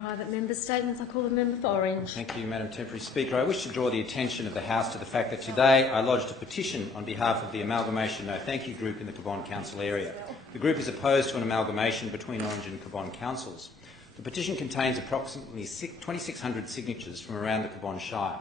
Private member statements. I call the member for Orange. Thank you, Madam Temporary Speaker. I wish to draw the attention of the House to the fact that today I lodged a petition on behalf of the Amalgamation No Thank You group in the Cabonne Council area. The group is opposed to an amalgamation between Orange and Cabonne councils. The petition contains approximately 2,600 signatures from around the Cabonne Shire.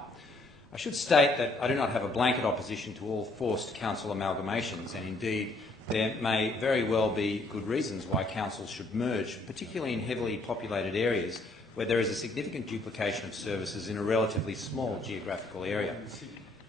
I should state that I do not have a blanket opposition to all forced council amalgamations, and indeed there may very well be good reasons why councils should merge, particularly in heavily populated areas where there is a significant duplication of services in a relatively small geographical area.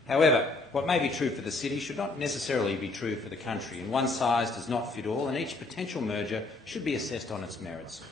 However, what may be true for the city should not necessarily be true for the country, and one size does not fit all, and each potential merger should be assessed on its merits.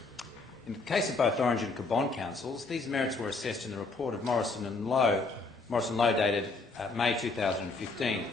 In the case of both Orange and Cabonne councils, these merits were assessed in the report of Morrison and Lowe, Morrison Lowe dated uh, May 2015.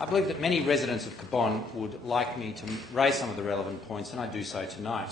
I believe that many residents of Cabonne would like me to raise some of the relevant points, and I do so tonight.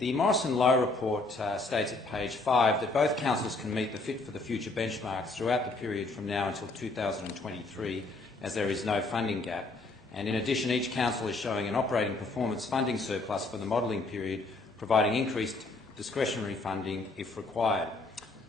The Morrison Lowe report uh, states at page 5 that both councils can meet the Fit for the Future benchmarks throughout the period from now until 2023, as there is no funding gap. And in addition, each council is showing an operating performance funding surplus for the modelling period, providing increased discretionary funding if required.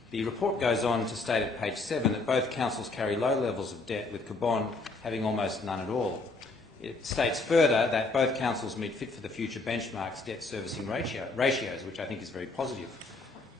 The report goes on to state at page 7 that both councils carry low levels of debt, with Cabonne having almost none at all. It states further that both councils meet fit for the future benchmarks debt servicing ratio, ratios, which I think is very positive.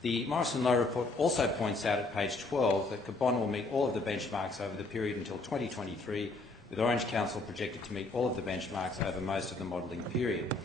The Morrison Lowe report also points out at page 12 that Cabonne will meet all of the benchmarks over the period until 2023, with Orange Council projected to meet all of the benchmarks over most of the modelling period.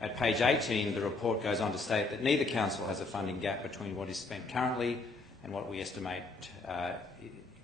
At page 18, the report goes on to state that neither council has a funding gap between what is spent currently and what we estimate uh,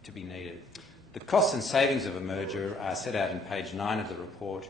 to be needed. The costs and savings of a merger are set out in page 9 of the report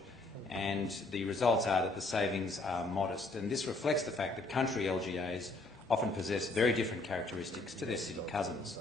and the results are that the savings are modest and this reflects the fact that country LGAs often possess very different characteristics to their city cousins.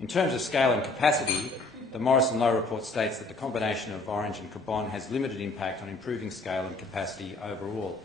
In terms of scale and capacity, the Morrison Lowe report states that the combination of Orange and Cabonne has limited impact on improving scale and capacity overall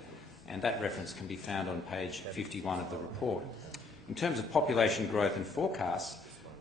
and that reference can be found on page 51 of the report. In terms of population growth and forecasts,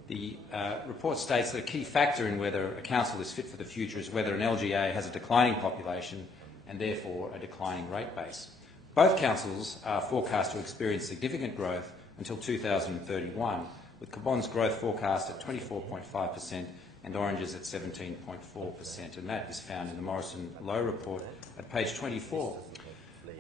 the uh, report states that a key factor in whether a council is fit for the future is whether an LGA has a declining population and therefore a declining rate base. Both councils are forecast to experience significant growth until 2031, with Cabonne's growth forecast at 24.5% and Orange's at 17.4%, and that is found in the Morrison Lowe report at page 24.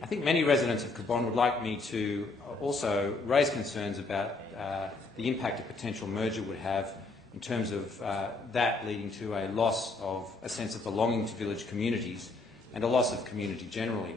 I think many residents of Cabonne would like me to also raise concerns about uh, the impact a potential merger would have in terms of uh, that leading to a loss of a sense of belonging to village communities and a loss of community generally.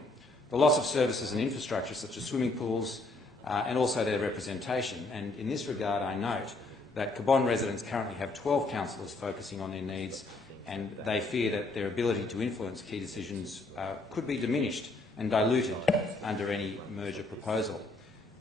The loss of services and infrastructure such as swimming pools uh, and also their representation. And in this regard I note that Cabonne residents currently have 12 councillors focusing on their needs and they fear that their ability to influence key decisions uh, could be diminished and diluted under any merger proposal.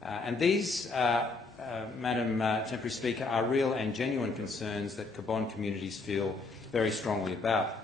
Uh, and these, uh, uh, Madam uh, Temporary Speaker, are real and genuine concerns that Cabonne communities feel very strongly about.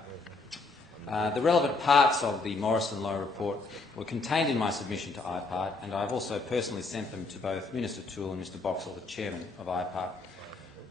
Uh, the relevant parts of the Morrison Lowe report were contained in my submission to IPART, and I've also personally sent them to both Minister Toole and Mr Boxall, the chairman of IPART.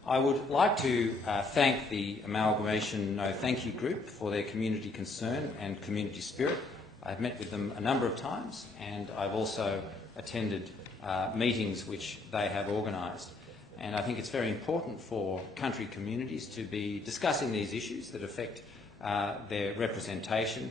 I would like to uh, thank the Amalgamation No Thank You group for their community concern and community spirit. I've met with them a number of times and I've also attended uh, meetings which they have organised. And I think it's very important for country communities to be discussing these issues that affect uh, their representation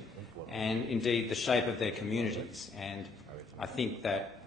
and indeed the shape of their communities. And I think that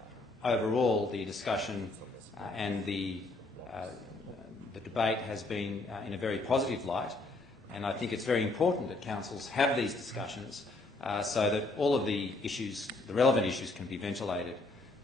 overall the discussion uh, and the, uh, the debate has been uh, in a very positive light. And I think it's very important that councils have these discussions uh, so that all of the issues, the relevant issues, can be ventilated.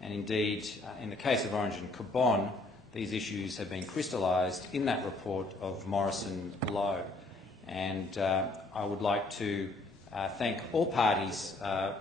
And indeed, uh, in the case of Orange and Cabonne, these issues have been crystallised in that report of Morrison Lowe. And uh, I would like to uh, thank all parties uh,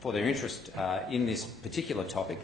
for their interest uh, in this particular topic.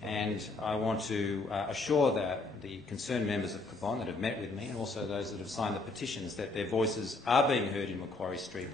And I want to assure that the concerned members of Cabonne that have met with me and also those that have signed the petitions that their voices are being heard in Macquarie Street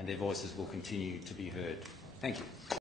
and their voices will continue to be heard. Thank you.